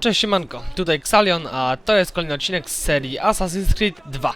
Cześć siemanko, tutaj Xalion, a to jest kolejny odcinek z serii Assassin's Creed 2.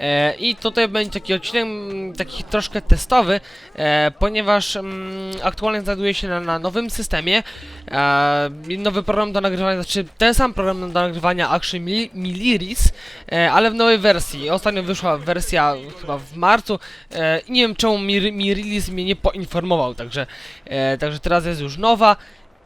E, I tutaj będzie taki odcinek mm, taki troszkę testowy, e, ponieważ mm, aktualnie znajduje się na, na nowym systemie. E, nowy program do nagrywania, znaczy ten sam program do nagrywania Action Mil- Miliris, e, ale w nowej wersji. Ostatnio wyszła wersja chyba w marcu e, nie wiem czemu mi, mi release mnie nie poinformował, także, e, także teraz jest już nowa.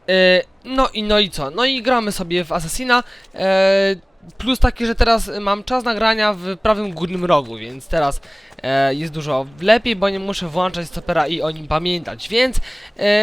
E, no i no i co? No i gramy sobie w Assassina. E, plus taki, że teraz mam czas nagrania w prawym górnym rogu, więc teraz e, jest dużo lepiej, bo nie muszę włączać stopera i o nim pamiętać. Więc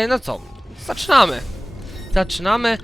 no co? Zaczynamy. Zaczynamy.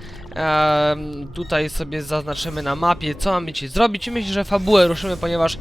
Tutaj sobie zaznaczymy na mapie, co mamy dzisiaj zrobić. I myślę, że fabułę ruszymy, ponieważ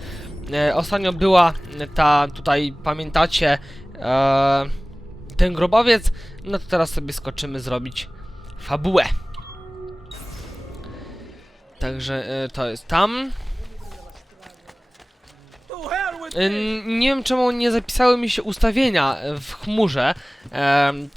e, ostatnio była ta, tutaj pamiętacie, e, ten grobowiec. No to teraz sobie skoczymy zrobić fabułę. Także e, to jest tam. E, nie wiem czemu nie zapisały mi się ustawienia e, w chmurze.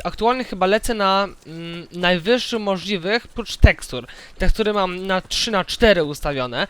Aktualnie chyba lecę na mm, najwyższych możliwych, prócz tekstur. Tekstury mam na 3 na 4 ustawione.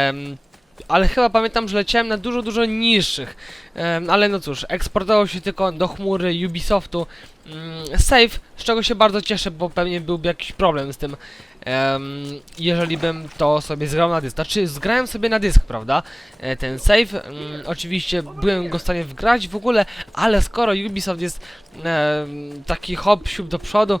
Ale chyba pamiętam, że leciałem na dużo, dużo niższych. Em, ale no cóż, eksportował się tylko do chmury Ubisoftu mm, save, z czego się bardzo cieszę, bo pewnie byłby jakiś problem z tym, em, jeżeli bym to sobie zgrał na dysk. Znaczy, zgrałem sobie na dysk, prawda? E, ten save, mm, oczywiście byłem go w stanie wgrać w ogóle, ale skoro Ubisoft jest em, taki hop siup do przodu,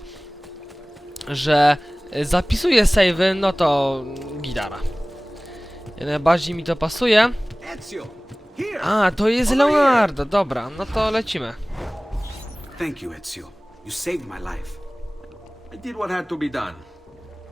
że e, zapisuje savey, no to gitara. Najbardziej mi to pasuje. A, to jest Leonardo, dobra, no to lecimy. Thank you, Ezio. You saved my life. I did what had to be done.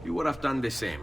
You would have done the same.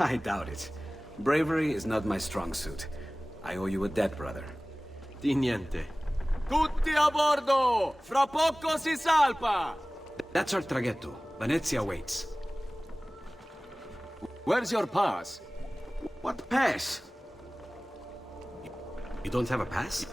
I doubt it. Bravery is not my strong suit. I owe you a debt, brother. Di niente. Tutti a bordo! Fra poco si salpa! That's our traghetto. Venezia waits. Where's your pass? What pass? You don't have a pass?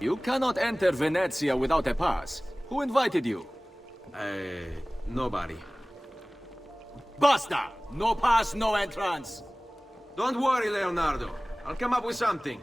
You cannot enter Venezia without a pass. Who invited you? Uh, nobody. Basta! No pass, no entrance! Don't worry, Leonardo. I'll come up with something.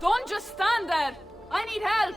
Don't just stand there! I need help!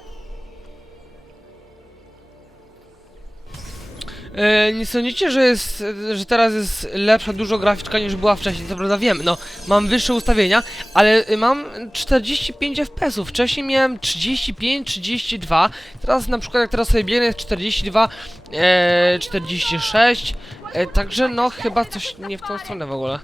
E, nie sądzicie, że jest, że teraz jest lepsza dużo graficzka niż była wcześniej, co prawda wiem, no, mam wyższe ustawienia, ale y, mam 45 FPS-ów, wcześniej miałem 35, 32, teraz na przykład jak teraz sobie biegnę jest 42, e, 46, e, także no chyba coś nie w tą stronę w ogóle.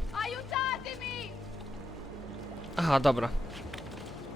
Aha, dobra.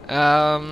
Em,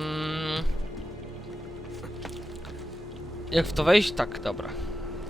jak w to wejść? Tak, dobra.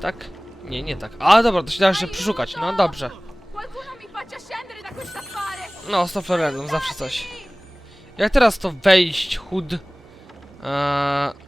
Tak? Nie, nie tak. A, dobra, to się da jeszcze przeszukać. No dobrze. No, 100 florenów, zawsze coś. Jak teraz to wejść, chud? Eee,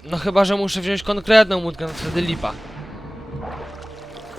no chyba, że muszę wziąć konkretną łódkę, no wtedy lipa.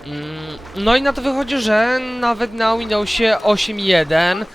Mm, no i na to wychodzi, że nawet na Windowsie 8.1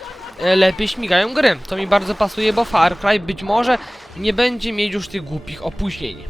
e, lepiej śmigają gry. To mi bardzo pasuje, bo Far Cry być może nie będzie mieć już tych głupich opóźnień.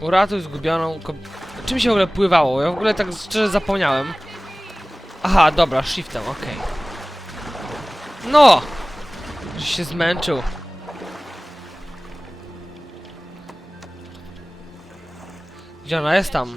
Uratuj zgubioną. Czym się w ogóle pływało? Ja w ogóle tak szczerze zapomniałem. Aha, dobra, shiftem, okej. No! Że się zmęczył. Gdzie ona jest tam?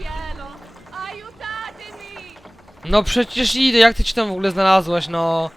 No przecież idę, jak ty ci tam w ogóle znalazłaś, no...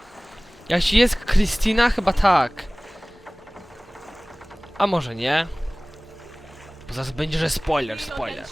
Jeśli jest Kristina, chyba tak. A może nie? Bo zaraz będzie, że spoiler, spoiler.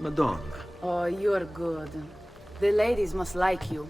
Madonna. Oh, you're good. The ladies must like you.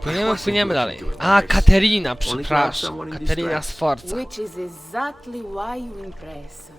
Płyniemy, płyniemy dalej. A, Katerina, przepraszam. Katerina. Sforza. Which is exactly why you impress.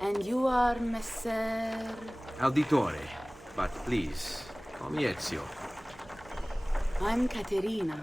And you are Messer... Auditore. But please, call me Ezio. I'm Caterina.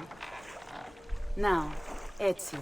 Now, Ezio,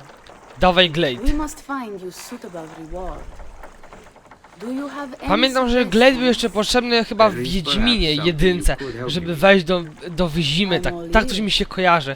Dawaj Glade. we must find you suitable reward. Do you have any Pamiętam, że Glade był jeszcze potrzebny chyba w Wiedźminie jedynce, żeby wejść do, do Wyzimy, tak, tak coś mi się kojarzy.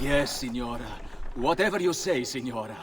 Yes, Signora. Whatever you say, Signora.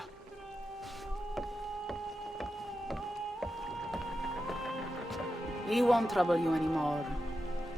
He won't trouble you anymore.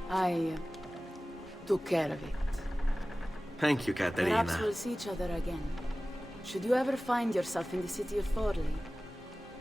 I took care of it. Thank you, Perhaps we'll see each other again. Should you ever find yourself in the city of Forli,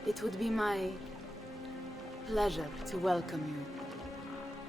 it would be my pleasure to welcome you.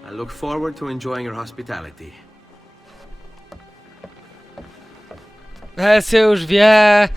I look forward to enjoying your hospitality. Eh, Ezio już wie.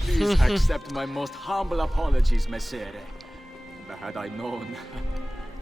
Please accept my most humble apologies, Messere. Had I known.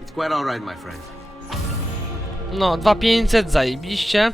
It's quite all right, my friend. No, 2500, zajebiście.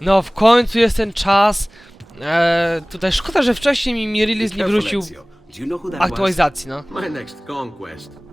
No, w końcu jest ten czas. E, tutaj szkoda, że wcześniej mi Mirilis nie Careful, wrócił aktualizacji, no. My next conquest.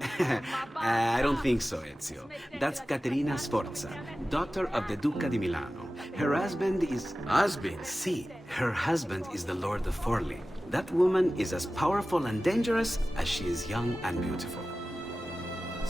Uh, I don't think so, Ezio. That's Caterina Sforza, daughter of the Duca di Milano. Her husband is... Husband? See, her husband is the Lord of Forli. That woman is as powerful and dangerous as she is young and beautiful.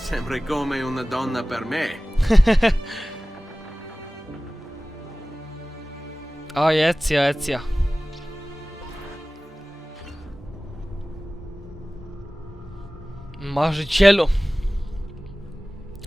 Sempre come una donna per me. O, Ezio, Ezio. Marzycielu.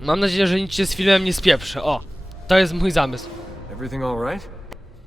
Mam nadzieję, że nic się z filmem nie spieprzy. O, to jest mój zamysł. Everything all right?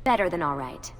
Better than all right.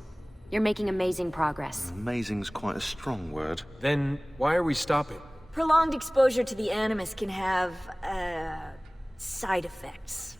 You're making amazing progress. Amazing's quite a strong word. Then why are we stopping? Prolonged exposure to the Animus can have, uh, side effects.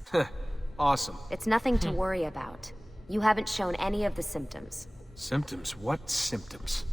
Awesome. It's nothing to worry about. You haven't shown any of the symptoms. Symptoms? What symptoms?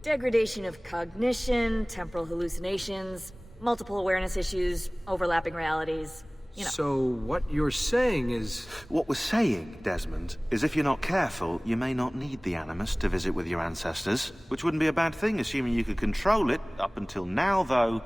Degradation of cognition, temporal hallucinations, multiple awareness issues, overlapping realities. You know. So what you're saying is What we're saying, Desmond, is if you're not careful, you may not need the Animus to visit with your ancestors, which wouldn't be a bad thing, assuming you could control it. Up until now, though,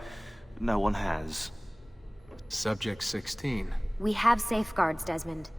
no one has. Subject 16. We have safeguards, Desmond.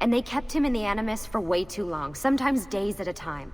And they kept him in the Animus for way too long, sometimes days at a time.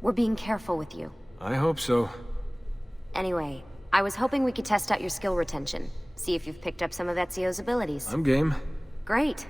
We're being careful with you. I hope so. Anyway, I was hoping we could test out your skill retention. See if you've picked up some of Ezio's abilities. I'm game. Great.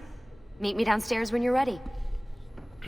Meet me downstairs when you're ready.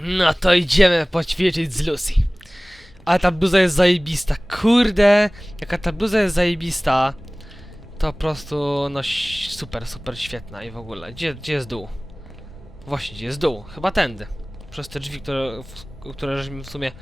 No to idziemy poćwiczyć z Lucy. Ale ta bluza jest zajebista. Kurde, jaka ta bluza jest zajebista. To po prostu, no super, super świetna i w ogóle. Gdzie, gdzie jest dół? Właśnie, gdzie jest dół? Chyba tędy. Przez te drzwi, które, w, które żeśmy w sumie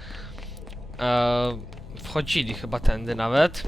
e, wchodzili chyba tędy nawet.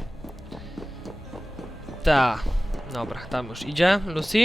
Ta. Dobra, tam już idzie Lucy.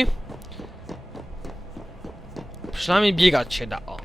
Przynajmniej biegać się da, o.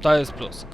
To jest plus.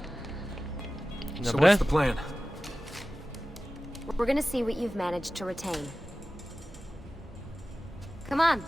So Dobre. what's the plan? We're gonna see what you've managed to retain. Come on.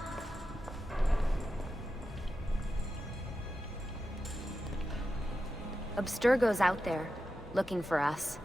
Abstergo's out there, looking for us.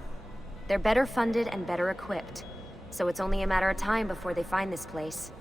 They're better funded and better equipped, so it's only a matter of time before they find this place.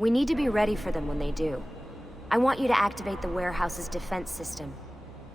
We need to be ready for them when they do. I want you to activate the warehouse's defense system.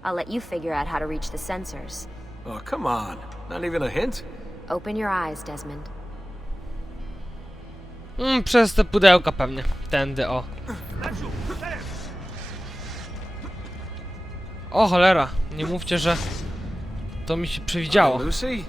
I'll let you figure out how to reach the sensors. Oh, come on. Not even a hint? Open your eyes, Desmond. Mm, przez te pudełka pewnie. Tędy, o. O cholera, nie mówcie, że to mi się przewidziało. Lucy?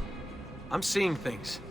I'm seeing things.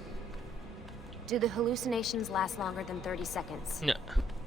Do the hallucinations last longer than 30 seconds? Nie.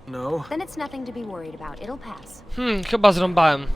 No. Then it's nothing to be worried about. It'll pass. Hmm, chyba zrąbałem.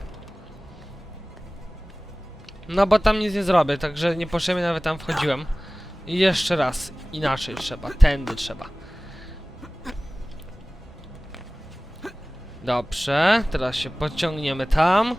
No bo tam nic nie zrobię, także niepotrzebnie nawet tam wchodziłem. I jeszcze raz, inaczej trzeba, tędy trzeba. Dobrze, teraz się podciągniemy tam.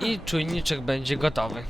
I czujniczek będzie gotowy.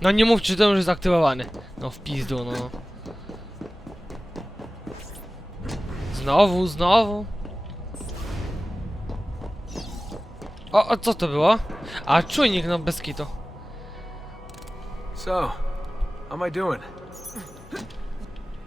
No nie mówcie, że to już jest aktywowany. No w pizdu, no. Znowu, znowu. O, o, co to było? A, czujnik, no bez kitu. So, how am I doing?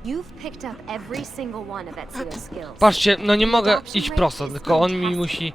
You've picked up every single one of Ezio's skills. Patrzcie, no nie mogę iść prosto, tylko on mi musi...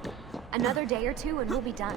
Another day or two and we'll be done.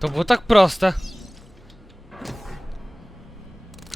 To było tak proste.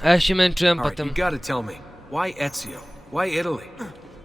A ja się męczyłem All right, potem. you gotta tell me. Why Ezio? Why Italy?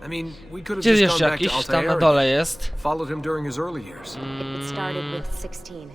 I mean, we could have Gdzie just jeszcze gone back to jakiś tam na Altair dole jest? followed him during his early years. It started with 16.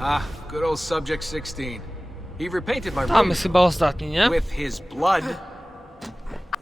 Ah, good old Subject 16. He repainted my Tam room jest chyba ostatni, nie? with his blood.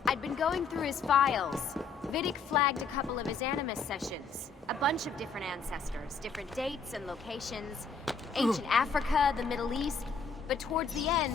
I'd been going through his files. Vidic flagged a couple of his Animus sessions. A bunch of different ancestors, different dates and locations. Ancient Africa, the Middle East. But towards the end,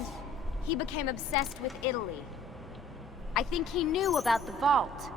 he became obsessed with Italy. I think he knew about the vault.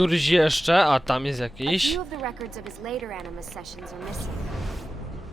Któryś jeszcze? A tam jest jakiś. few of the records of his later Animus sessions are missing.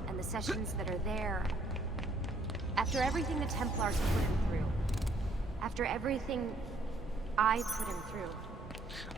And the sessions that are there. After everything the Templars put him through. After everything I put him through.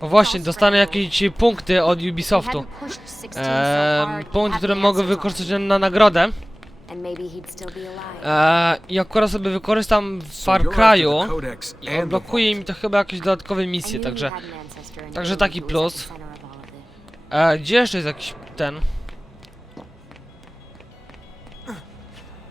O właśnie, dostanę jakieś punkty od Ubisoftu. Hadn't pushed 16 so Eee, punkty, które mogę wykorzystać na nagrodę. Eee, I akurat sobie wykorzystam w Far Cry'u. I odblokuje mi to chyba jakieś dodatkowe misje, także... także taki plus. E, gdzie jeszcze jest jakiś ten?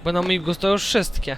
Bo na mój gust to już wszystkie.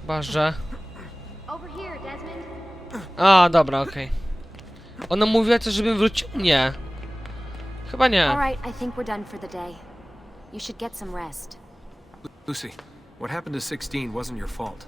Chyba, że... A, dobra, okej. Ona mówiła też, żebym wrócił? Nie. Chyba nie. All right, I think we're done for the day. You should get some rest. Lucy, what happened to 16 wasn't your fault.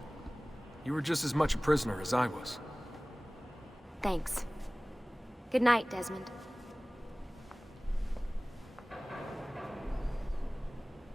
You were just as much a prisoner as I was. Thanks. Good night, Desmond.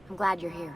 I'm glad you're here.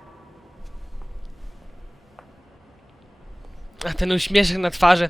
A ten uśmieszek na twarzy.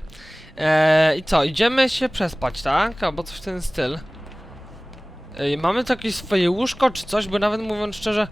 Eee, I co, idziemy się przespać, tak? Albo coś w ten styl. Ej, mamy tu jakieś swoje łóżko czy coś, bo nawet mówiąc szczerze,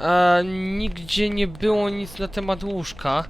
e, nigdzie nie było nic na temat łóżka.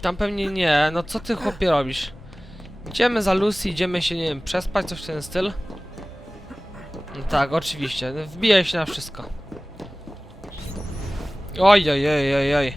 Tam pewnie nie, no co ty chłopie robisz? Idziemy za Lucy, idziemy się, nie wiem, przespać, coś w ten styl. No tak, oczywiście, wbijaj się na wszystko. Oj, oj, oj, oj, oj.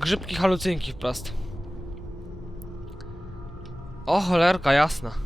Grzybki halucynki wprost. O cholerka jasna.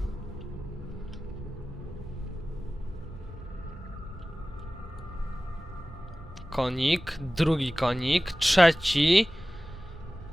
Konik, drugi konik, trzeci.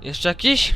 Jeszcze jakiś?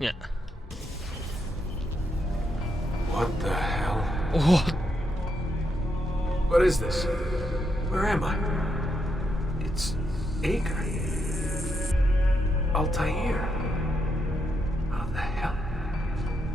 Nie. What the hell? O, What is this? Where am I? It's Acre. Altair. How the hell?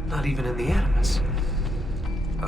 Not even in the Animus.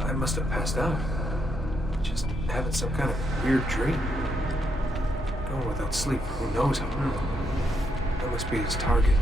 I must have passed out. Having some kind of weird dream. Going without sleep for who knows how long. That must be his target.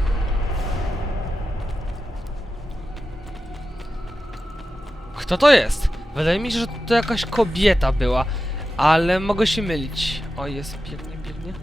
Kto to jest? Wydaje mi się, że to jakaś kobieta była, ale mogę się mylić. O, jest, biegnie, biegnie.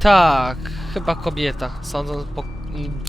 Tak, chyba kobieta, sądząc po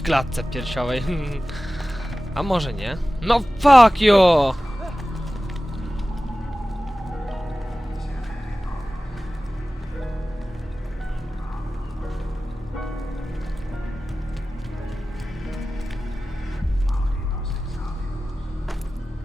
klatce piersiowej. A może nie? No fuck you!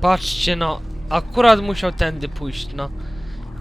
Patrzcie no, akurat musiał tędy pójść, no.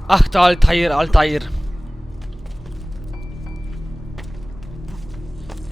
Ach, to Altair, Altair.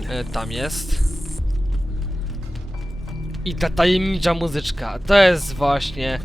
E, tam jest. I ta tajemnicza muzyczka, to jest właśnie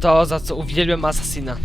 to, za co uwielbiam Assassina.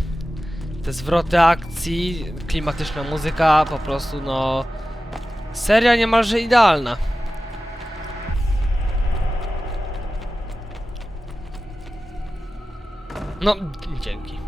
Te zwroty akcji, klimatyczna muzyka, po prostu no... Seria niemalże idealna. No, dzięki.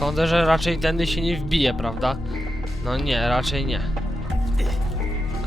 Sądzę, że raczej tędy się nie wbije, prawda? No nie, raczej nie.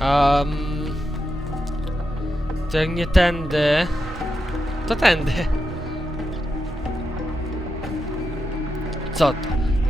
Um, to jak nie tędy, to tędy. Co to?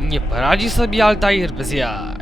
Nie poradzi sobie Altair bez jaj.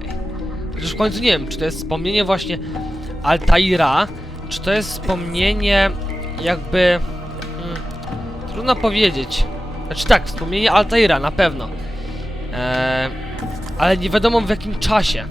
Przecież w końcu nie wiem, czy to jest wspomnienie właśnie Altaira, czy to jest wspomnienie jakby... Hmm, trudno powiedzieć. Znaczy tak, wspomnienie Altaira na pewno. E, ale nie wiadomo w jakim czasie.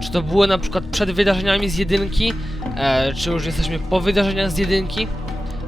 Czy to było na przykład przed wydarzeniami z jedynki, e, czy już jesteśmy po wydarzeniach z jedynki.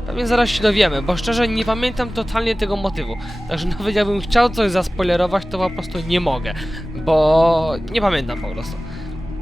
Pewnie zaraz się dowiemy, bo szczerze nie pamiętam totalnie tego motywu. Także nawet jakbym chciał coś zaspoilerować, to po prostu nie mogę, bo nie pamiętam po prostu.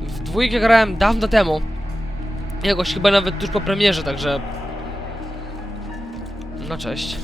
W dwójkę grałem dawno temu, jakoś chyba nawet tuż po premierze, także... No cześć.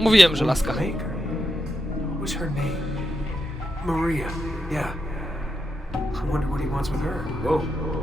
Mówiłem, że laska. Her name? Maria. Yeah. I wonder what he wants with her. Whoa.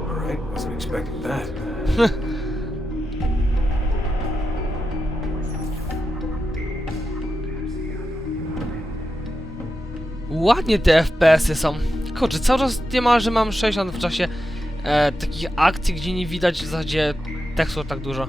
All right. Wasn't expecting that. Ładnie te FPS-y są. Kurczę, cały czas niemalże mam 60 w czasie e, takich akcji, gdzie nie widać w zasadzie tekstu tak dużo.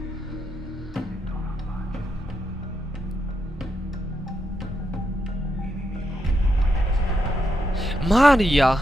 Maria!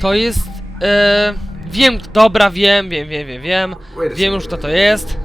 To jest... E, wiem, dobra, wiem, wiem, wiem, wiem, wiem. Wiem już kto to jest.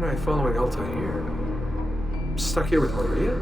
Aren't I following Altair? I'm stuck here with Maria?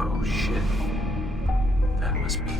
Oh shit. That must be.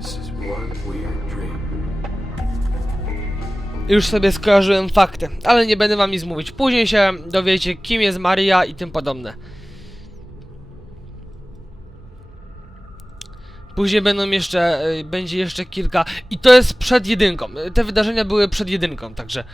This is one weird dream. Już sobie skojarzyłem fakty, ale nie będę wam nic mówić. Później się dowiecie, kim jest Maria i tym podobne. Później będą jeszcze, y, będzie jeszcze kilka i to jest przed jedynką. Te wydarzenia były przed jedynką, także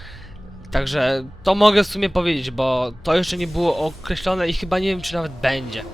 także to mogę w sumie powiedzieć, bo to jeszcze nie było określone i chyba nie wiem czy nawet będzie.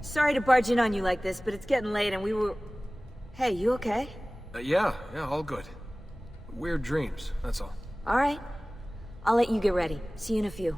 Sorry to barge in on you like this, but it's getting late and we were. Hey, you okay? Uh, yeah, yeah, all good. Weird dreams, that's all. Alright. I'll let you get ready. See you in a few.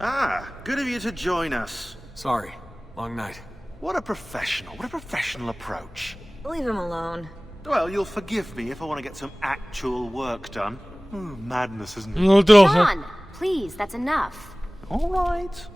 Ah, good of you to join us. Sorry. Long night. What a professional. What a professional approach. Leave him alone. Well, you'll forgive me if I want to get some actual work done. Hmm, madness, isn't it? No trochę. Sean, please, that's enough. All right.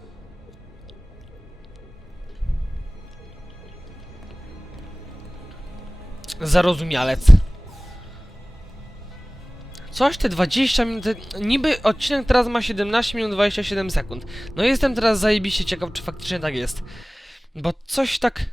Zarozumialec. Coś te 20 minut. Niby odcinek teraz ma 17 minut 27 sekund. No jestem teraz zajebiście ciekaw, czy faktycznie tak jest. Bo coś tak.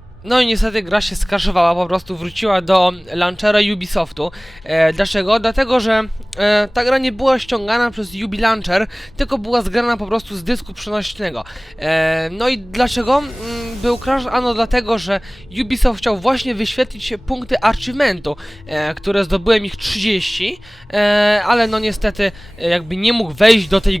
No i niestety gra się skraszowała, po prostu wróciła do launchera Ubisoftu. E, dlaczego? Dlatego, że e, ta gra nie była ściągana przez Ubi Launcher, tylko była zgrana po prostu z dysku przenośnego. E, no i dlaczego mm, był crash? Ano dlatego, że Ubisoft chciał właśnie wyświetlić punkty achievementu, e, które zdobyłem ich 30, e, ale no niestety e, jakby nie mógł wejść do tej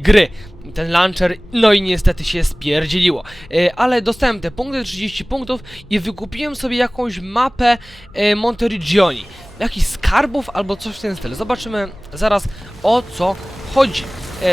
gry ten launcher, no i niestety się spierdzieliło. E, ale dostałem te punkty, 30 punktów i wykupiłem sobie jakąś mapę e, Monteriggioni. Jakichś skarbów albo coś w ten stylu. Zobaczymy zaraz o co chodzi. E,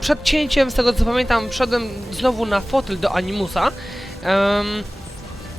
przed cięciem, z tego co pamiętam, wszedłem znowu na fotel do Animusa. Em,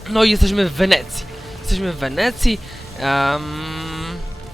no i jesteśmy w Wenecji. Jesteśmy w Wenecji. em,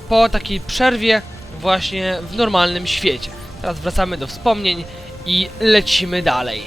po takiej przerwie właśnie w normalnym świecie. Teraz wracamy do wspomnień i lecimy dalej.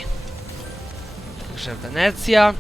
Także Wenecja,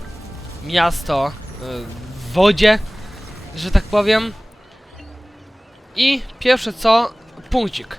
miasto y, w wodzie, że tak powiem. I pierwsze co, punkcik.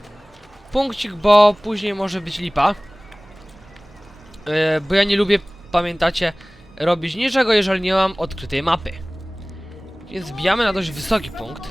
Punkcik, bo później może być lipa. Y, bo ja nie lubię, pamiętacie, robić niczego, jeżeli nie mam odkrytej mapy. Więc wbijamy na dość wysoki punkt.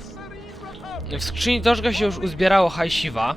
W skrzyni troszkę się już uzbierało hajsiwa.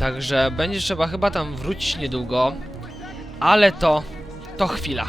Także będzie trzeba chyba tam wrócić niedługo. Ale to... to chwila.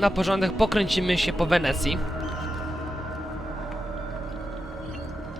Na porządek pokręcimy się po Wenecji.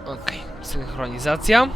Okej, synchronizacja.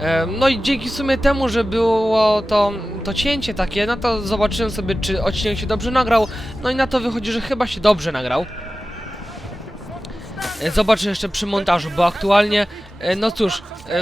E, No i dzięki w sumie temu, że było to, to cięcie takie, no to zobaczyłem sobie, czy odcinek się dobrze nagrał. No i na to wychodzi, że chyba się dobrze nagrał. E, Zobaczę jeszcze przy montażu, bo aktualnie, e, no cóż, e,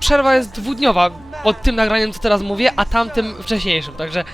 przerwa jest dwudniowa pod tym nagraniem, co teraz mówię, a tamtym wcześniejszym, także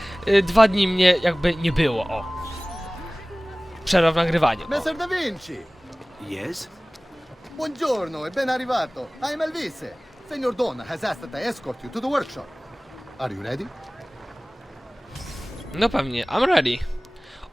dwa dni mnie jakby nie było, o. Przerwa w nagrywaniu. O. Messer Da Vinci! Yes? Buongiorno e ben arrivato. I am Elvise. Signor Donna has asked that I escort you to the workshop. Are you ready? No pewnie, I'm ready.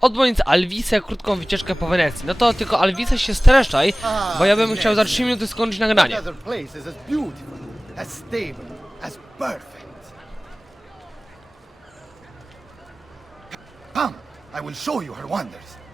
Odbądź Alwisę krótką wycieczkę po Wenecji. No to tylko Alwisę się streszczaj, bo ja bym chciał za 3 minuty skończyć nagranie.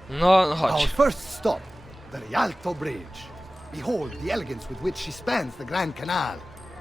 No, no Our chodź. first stop, the Rialto Bridge. Behold the elegance with which she spans the Grand Canal,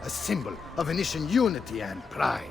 a symbol of Venetian unity and pride.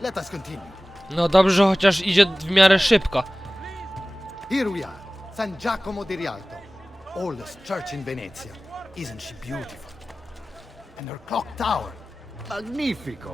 Let us continue. No dobrze, że chociaż idzie w miarę szybko. Here we are, San Giacomo di Rialto, oldest church in Venezia. Isn't she beautiful? And her clock tower, magnifico.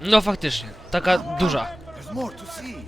No faktycznie, taka duża. There's more to see.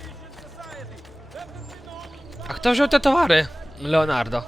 A kto wziął te towary? Leonardo.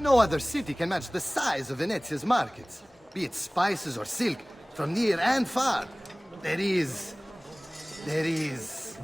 No other city can match the size of Venezia's markets, be it spices or silk, from near and far. There is. There is.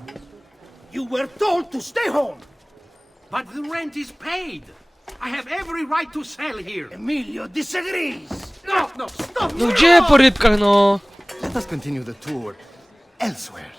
You were told to stay home. But the rent is paid. I have every right to sell here. Emilio disagrees. No, no, stop. No gdzie po rybkach, no? Let us continue the tour elsewhere.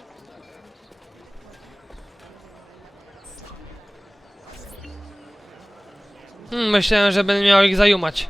Hmm, myślałem, że będę miał ich zajumać.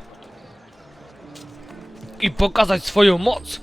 I pokazać swoją moc.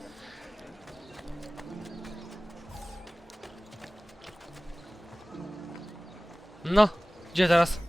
No, gdzie teraz?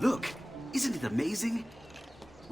Look, isn't it amazing?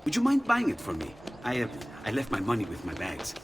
Would you mind buying it for me? I have, I left my money with my bags.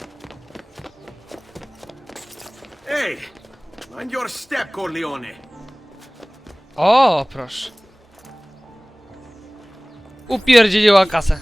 Hey, mind your step, Corleone. O, proszę. Upierdzieliła kasę.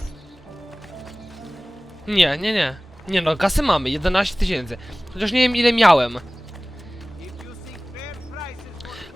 Nie, nie, nie. Nie no, kasy mamy, 11 tysięcy. Chociaż nie wiem ile miałem.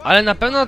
Ale na pewno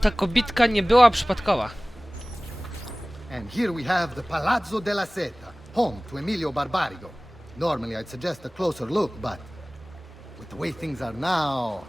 ta kobitka nie była przypadkowa. And here we have the Palazzo della Seta, home to Emilio Barbarigo. Normally, I'd suggest a closer look, but with the way things are now,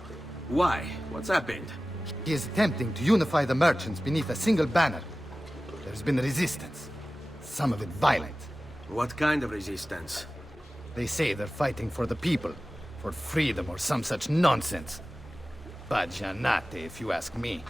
Why? What's happened? he is attempting to unify the merchants beneath a single banner. There's been resistance, some of it violent. What kind of resistance? They say they're fighting for the people, for freedom or some such nonsense. Baggianate, if you ask me.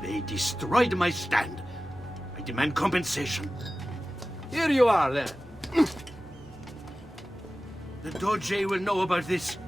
They destroyed my stand. I demand compensation. Here you are, then. The Doge will know about this.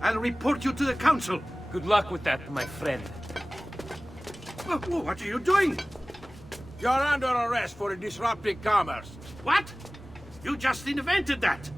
I'll report you to the council. Good luck with that, my friend. Wha- wha- What are you doing? You're under arrest for disrupting commerce. What? You just invented that.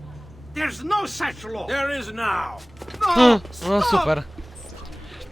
There's no such law. There is now. Hmm, no super.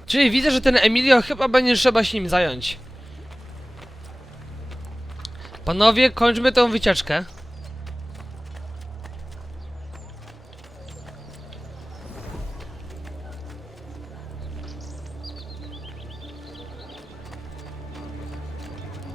Czyli widzę, że ten Emilio chyba będzie trzeba się nim zająć. Panowie, kończmy tę wycieczkę.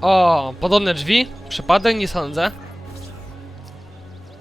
O, podobne drzwi? Przypadek? Nie sądzę.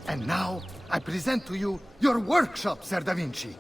And now, I present to you your workshop, Ser Da Vinci.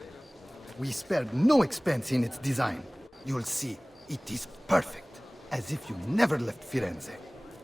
We spared no expense in its design. You'll see, it is perfect, as if you never left Firenze.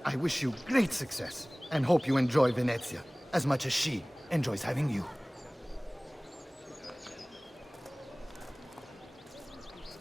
I wish you great success, and hope you enjoy Venezia as much as she enjoys having you.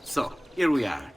So, here we are.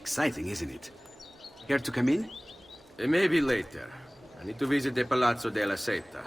Exciting, isn't it? Care to come in? Maybe later. I need to visit the Palazzo della Seta.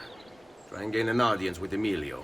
Try and gain an audience with Emilio.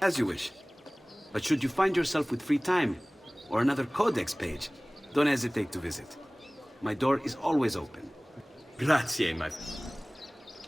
As you wish. But should you find yourself with free time, or another codex page, don't hesitate to visit. My door is always open. Grazie, my...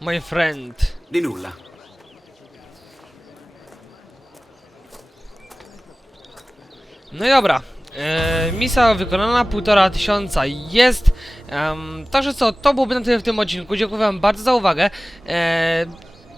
My friend. Di nulla. No i dobra. E, misja wykonana, półtora tysiąca jest. Em, także co, to byłoby na tyle w tym odcinku. Dziękuję wam bardzo za uwagę. E,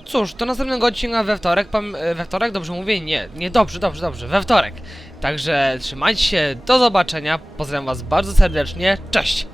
cóż, do następnego odcinka we wtorek. E, we wtorek, dobrze mówię? Nie, nie, dobrze, dobrze, dobrze, we wtorek. Także trzymajcie się, do zobaczenia. Pozdrawiam was bardzo serdecznie, cześć!